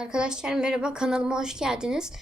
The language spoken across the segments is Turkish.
Arkadaşlar merhaba kanalıma hoş geldiniz.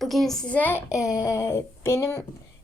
Bugün size eee, benim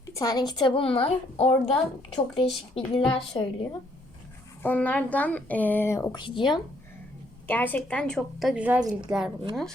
bir tane kitabım var. Orada çok değişik bilgiler söylüyor. Onlardan eee, okuyacağım. Gerçekten çok da güzel bilgiler bunlar.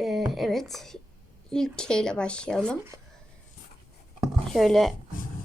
Eee, evet. İlk şeyle başlayalım. Şöyle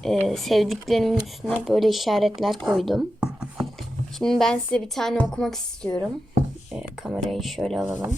eee, sevdiklerimin üstüne böyle işaretler koydum. Şimdi ben size bir tane okumak istiyorum. Ee, kamerayı şöyle alalım.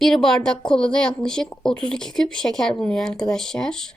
Bir bardak kolada yaklaşık 32 küp şeker bulunuyor arkadaşlar.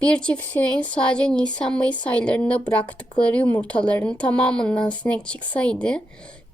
Bir çift sineğin sadece Nisan-Mayıs aylarında bıraktıkları yumurtaların tamamından sinek çıksaydı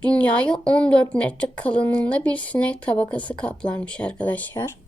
dünyayı 14 metre kalınlığında bir sinek tabakası kaplarmış arkadaşlar.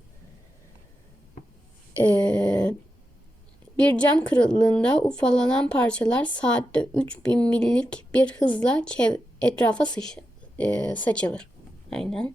Ee, bir cam kırıklığında ufalanan parçalar saatte 3000 millik bir hızla etrafa e, saçılır. Aynen.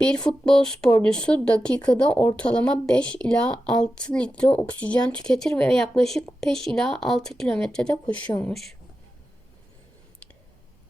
Bir futbol sporcusu dakikada ortalama 5 ila 6 litre oksijen tüketir ve yaklaşık 5 ila 6 kilometrede koşuyormuş.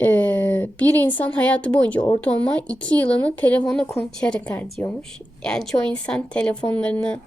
Ee, bir insan hayatı boyunca ortalama 2 yılını telefonla konuşarak harcıyormuş. Yani çoğu insan telefonlarını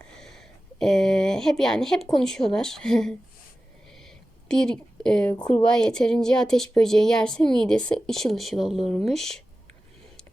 ee, hep yani hep konuşuyorlar. bir e, kurbağa yeterince ateş böceği yerse midesi ışıl ışıl olurmuş.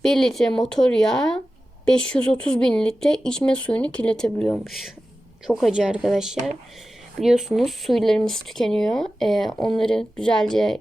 1 litre motor yağı 530 bin litre içme suyunu kirletebiliyormuş. Çok acı arkadaşlar. Biliyorsunuz suylarımız tükeniyor. Ee, onları güzelce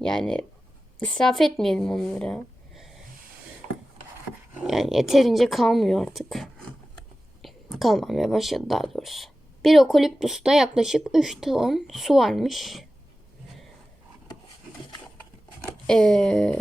yani israf etmeyelim onları. Yani yeterince kalmıyor artık kalmamaya başladı daha doğrusu. Bir okaliptusta yaklaşık 3 ton su varmış. Ee,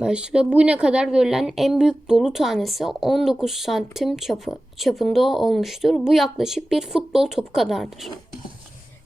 başka bugüne kadar görülen en büyük dolu tanesi 19 santim çapı, çapında olmuştur. Bu yaklaşık bir futbol topu kadardır.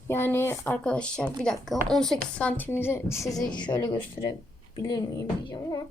Yani arkadaşlar bir dakika 18 santimizi size şöyle gösterebilir miyim diyeceğim ama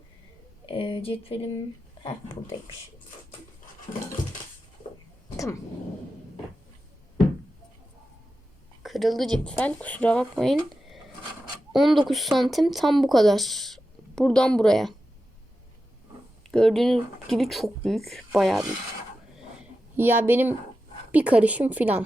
e, cetvelim heh, buradaymış. Tamam. Kırıldı cetvel. Kusura bakmayın. 19 santim tam bu kadar. Buradan buraya. Gördüğünüz gibi çok büyük. Bayağı büyük. Ya benim bir karışım filan.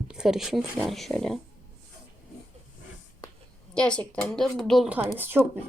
Bir karışım filan şöyle. Gerçekten de bu dolu tanesi çok büyük.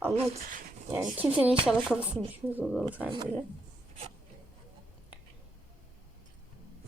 Allah yani kimsenin inşallah kafasını düşmez o dolu taneleri.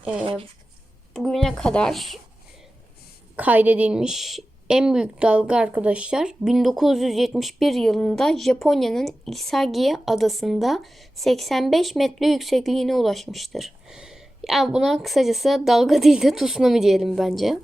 E, bugüne kadar kaydedilmiş en büyük dalga arkadaşlar 1971 yılında Japonya'nın Isagi adasında 85 metre yüksekliğine ulaşmıştır. Yani buna kısacası dalga değil de tsunami diyelim bence.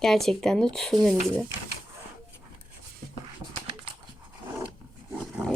Gerçekten de tsunami gibi.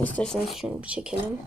İsterseniz şunu bir çekelim.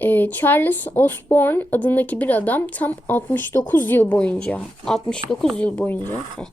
Ee, Charles Osborne adındaki bir adam tam 69 yıl boyunca 69 yıl boyunca heh,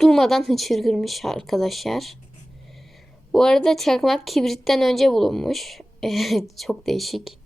durmadan hıçırgırmış arkadaşlar. Bu arada çakmak kibritten önce bulunmuş. çok değişik.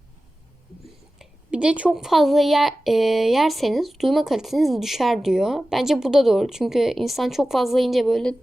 Bir de çok fazla yer, e, yerseniz duyma kaliteniz düşer diyor. Bence bu da doğru. Çünkü insan çok fazla yiyince böyle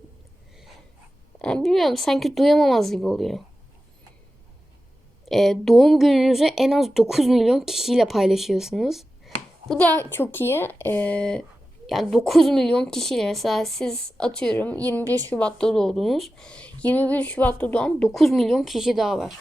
yani bilmiyorum sanki duyamamaz gibi oluyor e, doğum gününüzü en az 9 milyon kişiyle paylaşıyorsunuz. Bu da çok iyi. E, yani 9 milyon kişiyle mesela siz atıyorum 21 Şubat'ta doğdunuz. 21 Şubat'ta doğan 9 milyon kişi daha var.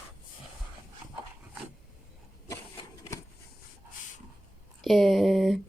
Eee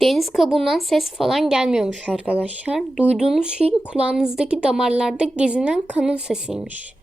Deniz kabuğundan ses falan gelmiyormuş arkadaşlar. Duyduğunuz şey kulağınızdaki damarlarda gezinen kanın sesiymiş.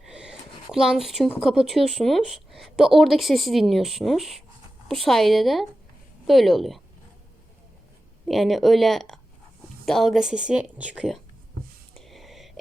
Kulağınızı çünkü kapatıyorsunuz ve oradaki sesi dinliyorsunuz. Bu sayede de böyle oluyor. Yani öyle dalga sesi çıkıyor.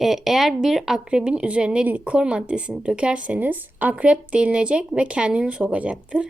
Ee, eğer bir akrebin üzerine likor maddesini dökerseniz akrep delinecek ve kendini sokacaktır.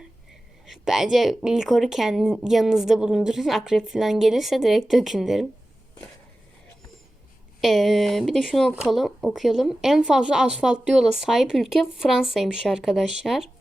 Bence likoru kendi yanınızda bulundurun. Akrep falan gelirse direkt dökün derim. Ee, bir de şunu okuyalım, okuyalım. En fazla asfaltlı yola sahip ülke Fransa'ymış arkadaşlar.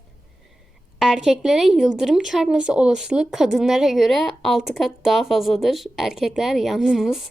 Erkeklere yıldırım çarpması olasılığı kadınlara göre 6 kat daha fazladır. Erkekler yalnız.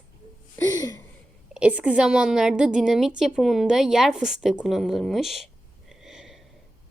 Eski zamanlarda dinamit yapımında yer fıstığı kullanılırmış.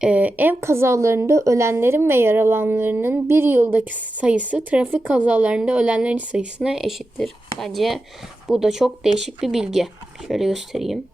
Ee, ev kazalarında ölenlerin ve yaralananların bir yıldaki sayısı trafik kazalarında ölenlerin sayısına eşittir. Bence bu da çok değişik bir bilgi. Şöyle göstereyim.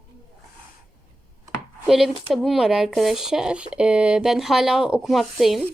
Böyle bir kitabım var arkadaşlar. Ee, ben hala okumaktayım.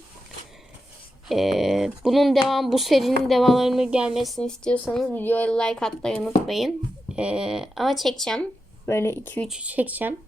Ee, bunun devam, bu serinin devamlarını gelmesini istiyorsanız videoya like atmayı unutmayın. Ee, ama çekeceğim. Böyle 2-3 çekeceğim.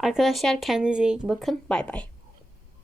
Arkadaşlar kendinize iyi bakın. Bay bay.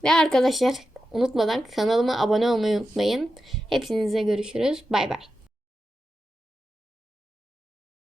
Ve arkadaşlar unutmadan kanalıma abone olmayı unutmayın. Hepinize görüşürüz. Bay bay.